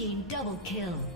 Team double kill.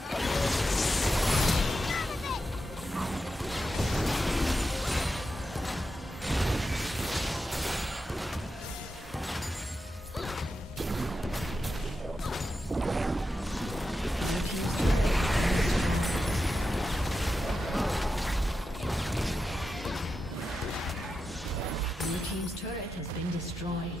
destroyed.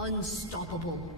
Unstoppable.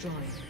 Destroyed.